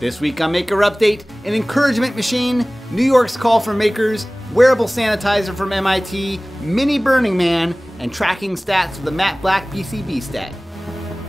This week on Maker Update, an encouragement machine, New York's call for makers, wearable sanitizer from MIT, mini Burning Man, and tracking stats of the Matte Black PCB stat.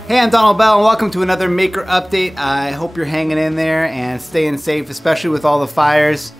Hey, I'm Donald Bell, and welcome to another Maker Update. I hope you're hanging in there and staying safe, especially with all the fires.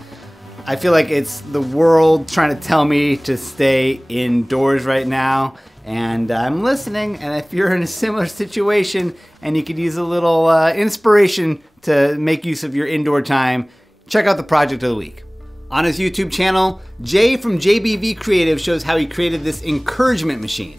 I feel like it's the world trying to tell me to stay indoors right now, and I'm listening. And if you're in a similar situation and you could use a little uh, inspiration to make use of your indoor time, check out the project of the week. On his YouTube channel, Jay from JBV Creative shows how he created this encouragement machine.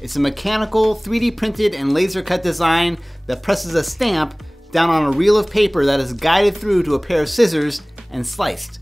It's a mechanical, 3D printed, and laser cut design that presses a stamp down on a reel of paper that is guided through to a pair of scissors and sliced.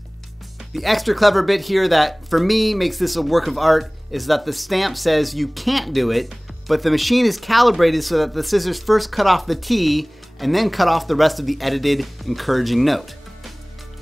The extra clever bit here that, for me, makes this a work of art is that the stamp says you can't do it, but the machine is calibrated so that the scissors first cut off the T and then cut off the rest of the edited encouraging note.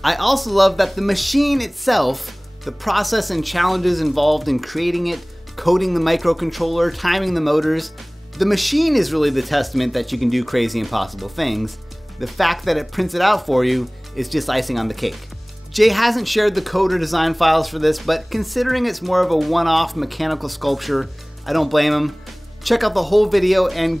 I also love that the machine itself, the process and challenges involved in creating it, coding the microcontroller, timing the motors, the machine is really the testament that you can do crazy impossible things. The fact that it prints it out for you is just icing on the cake. Jay hasn't shared the code or design files for this, but considering it's more of a one-off mechanical sculpture, I don't blame him. Check out the whole video and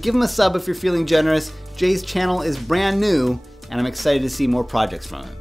give him a sub if you're feeling generous. Jay's channel is brand new, and I'm excited to see more projects from him.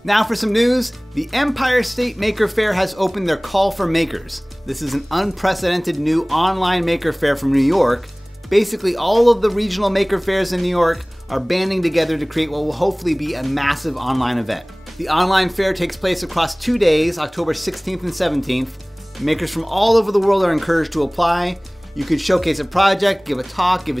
Now for some news, the Empire State Maker Faire has opened their call for makers. This is an unprecedented new online maker fair from New York. Basically, all of the regional maker fairs in New York are banding together to create what will hopefully be a massive online event. The online fair takes place across two days, October 16th and 17th. Makers from all over the world are encouraged to apply. You could showcase a project, give a talk, give a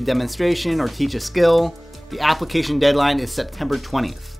demonstration, or teach a skill. The application deadline is September 20th.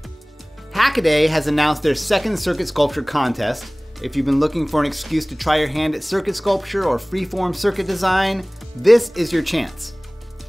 Hackaday has announced their second circuit sculpture contest. If you've been looking for an excuse to try your hand at circuit sculpture or freeform circuit design, this is your chance.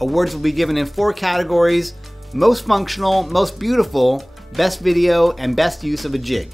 Awards will be given in four categories most functional, most beautiful, Best Video, and Best Use of a Jig.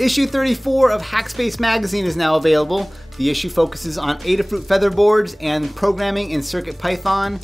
Issue 34 of Hackspace Magazine is now available. The issue focuses on Adafruit featherboards and programming in CircuitPython.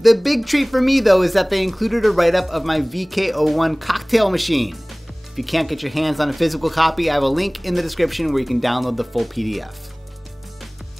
The big treat for me though is that they included a write-up of my VK01 cocktail machine. If you can't get your hands on a physical copy, I have a link in the description where you can download the full PDF.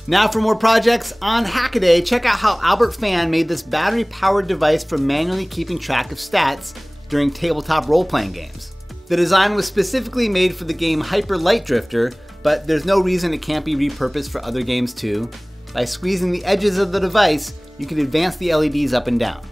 Now for more projects on Hackaday, check out how Albert Phan made this battery-powered device for manually keeping track of stats during tabletop role-playing games. The design was specifically made for the game Hyper Light Drifter, but there's no reason it can't be repurposed for other games too. By squeezing the edges of the device, you can advance the LEDs up and down.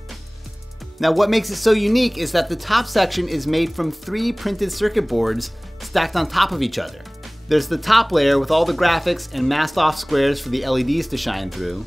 Now what makes it so unique is that the top section is made from three printed circuit boards stacked on top of each other. There's the top layer with all the graphics and masked off squares for the LEDs to shine through.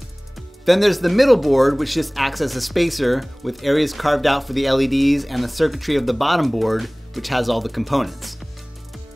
Then there's the middle board, which just acts as a spacer with areas carved out for the LEDs and the circuitry of the bottom board, which has all the components.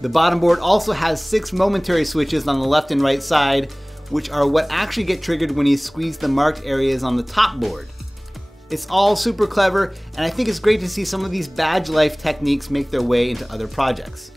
The bottom board also has six momentary switches on the left and right side, which are what actually get triggered when you squeeze the marked areas on the top board. It's all super clever, and I think it's great to see some of these badge life techniques make their way into other projects.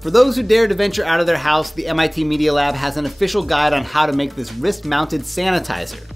For those who dare to venture out of their house, the MIT Media Lab has an official guide on how to make this wrist-mounted sanitizer.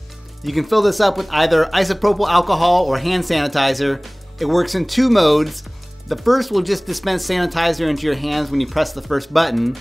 You can fill this up with either isopropyl alcohol or hand sanitizer. It works in two modes. The first will just dispense sanitizer into your hands when you press the first button.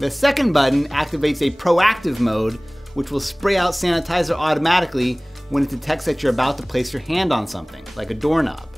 The second button activates a proactive mode, which will spray out sanitizer automatically when it detects that you're about to place your hand on something, like a doorknob.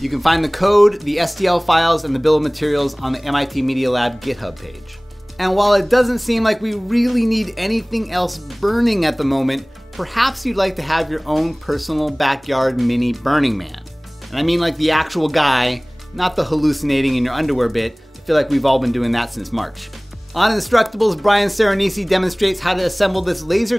You can find the code, the STL files, and the bill of materials on the MIT Media Lab GitHub page. And while it doesn't seem like we really need anything else burning at the moment, perhaps you'd like to have your own personal backyard mini Burning Man. And I mean like the actual guy, not the hallucinating in your underwear bit. I feel like we've all been doing that since March. On Instructables, Bryan Serinese demonstrates how to assemble this laser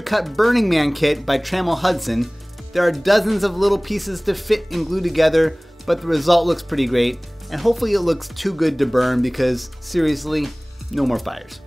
cut Burning Man kit by Trammell Hudson. There are dozens of little pieces to fit and glue together, but the result looks pretty great, and hopefully it looks too good to burn because, seriously, no more fires.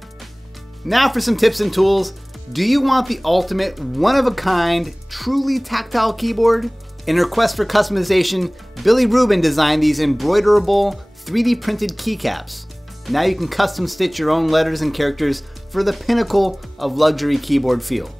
Now for some tips and tools. Do you want the ultimate, one-of-a-kind, truly tactile keyboard? In her quest for customization, Billie Ruben designed these embroiderable, 3D printed keycaps. Now you can custom stitch your own letters and characters for the pinnacle of luxury keyboard feel.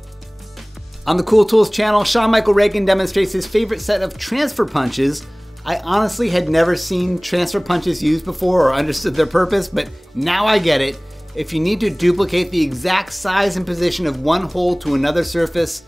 On the Cool Tools channel, Sean Michael Ragan demonstrates his favorite set of transfer punches I honestly had never seen transfer punches used before or understood their purpose, but now I get it. If you need to duplicate the exact size and position of one hole to another surface,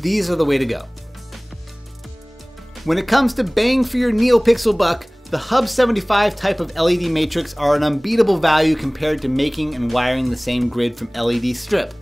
these are the way to go. When it comes to bang for your NeoPixel buck, the Hub 75 type of LED matrix are an unbeatable value compared to making and wiring the same grid from LED strip.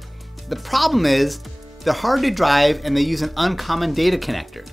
The problem is, they're hard to drive and they use an uncommon data connector.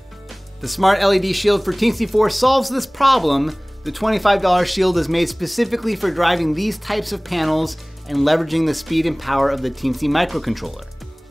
The Smart LED Shield for Teensy 4 solves this problem. The $25 shield is made specifically for driving these types of panels and leveraging the speed and power of the Teensy microcontroller.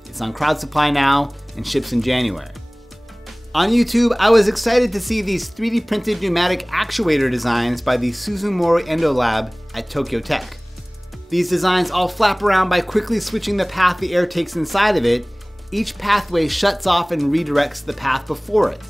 It's on Crowd Supply now and ships in January. On YouTube, I was excited to see these 3D printed pneumatic actuator designs by the Suzumori Endo Lab at Tokyo Tech. These designs all flap around by quickly switching the path the air takes inside of it. Each pathway shuts off and redirects the path before it.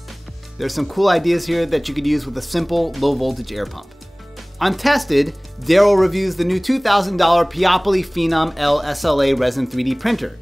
There's some cool ideas here that you could use with a simple low voltage air pump. On Tested, Daryl reviews the new $2,000 Peopoly Phenom L SLA resin 3D printer.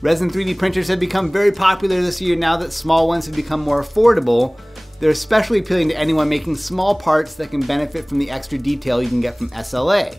Resin 3D printers have become very popular this year now that small ones have become more affordable. They're especially appealing to anyone making small parts that can benefit from the extra detail you can get from SLA.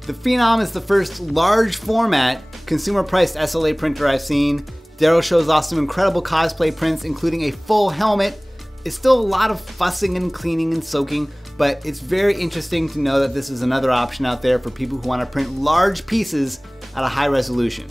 The Phenom is the first large format, consumer priced SLA printer I've seen. Daryl shows off some incredible cosplay prints, including a full helmet. It's still a lot of fussing and cleaning and soaking, but it's very interesting to know that this is another option out there for people who want to print large pieces at a high resolution.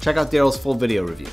Check out Daryl's full video review.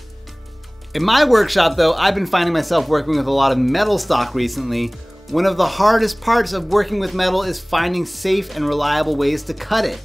In my workshop though, I've been finding myself working with a lot of metal stock recently. One of the hardest parts of working with metal is finding safe and reliable ways to cut it.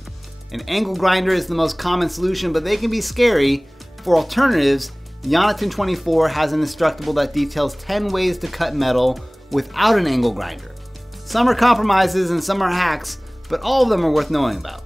An angle grinder is the most common solution, but they can be scary. For alternatives, Yonatan 24 has an instructable that details 10 ways to cut metal without an angle grinder. Some are compromises and some are hacks, but all of them are worth knowing about.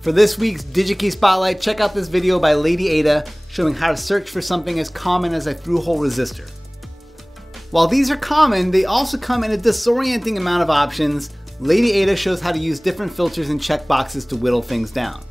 For this week's DigiKey Spotlight, check out this video by Lady Ada showing how to search for something as common as a through-hole resistor. While these are common, they also come in a disorienting amount of options. Lady Ada shows how to use different filters and checkboxes to whittle things down.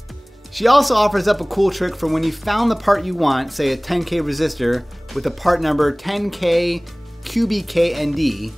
She also offers up a cool trick for when you found the part you want, say a 10K resistor, with a part number 10K QBKND,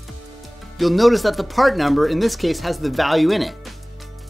you'll notice that the part number in this case has the value in it.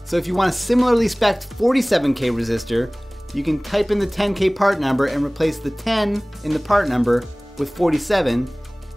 So if you want a similarly spec 47K resistor, you can type in the 10K part number and replace the 10 in the part number with 47,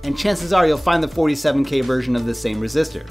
and chances are you'll find the 47K version of the same resistor.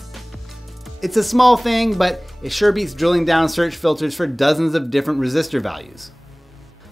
It's a small thing, but it sure beats drilling down search filters for dozens of different resistor values.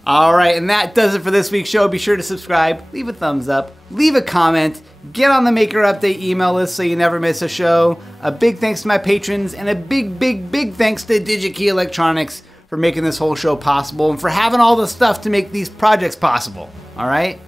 Alright, and that does it for this week's show. Be sure to subscribe, leave a thumbs up, leave a comment, get on the Maker Update email list so you never miss a show. A big thanks to my patrons, and a big, big, big thanks to DigiKey Electronics for making this whole show possible and for having all the stuff to make these projects possible. Alright?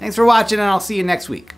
Thanks for watching, and I'll see you next week.